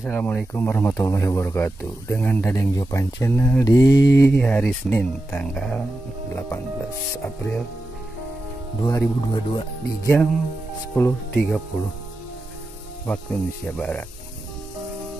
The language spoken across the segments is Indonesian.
Assalamualaikum warahmatullahi wabarakatuh. Dengan Dadeng Jopan Channel di hari Senin tanggal 18 April 2022 di jam 10.30 waktu Indonesia Barat.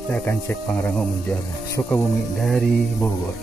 Saya akan cek Pangrango menjara Sukabumi dari Bogor.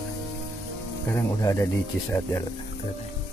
Sekarang udah ada di Cisadel katanya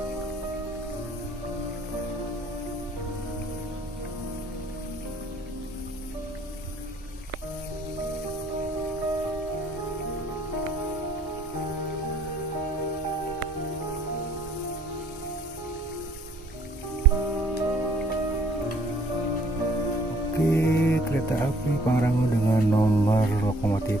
Oke, kereta api Pangrango dengan nomor lokomotif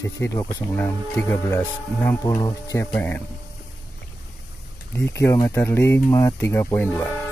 CC 206 1360 CPN di kilometer 53.2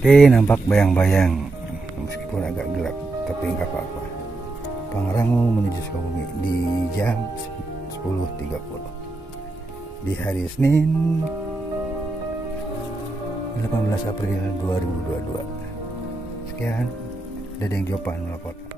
Oke, nampak bayang-bayang meskipun agak gelap, tapi nggak apa-apa. Pangrango menuju Sukabumi di jam 10.30 di hari Senin 18 April 2022. Sekian, Dedeng Jopan melaporkan.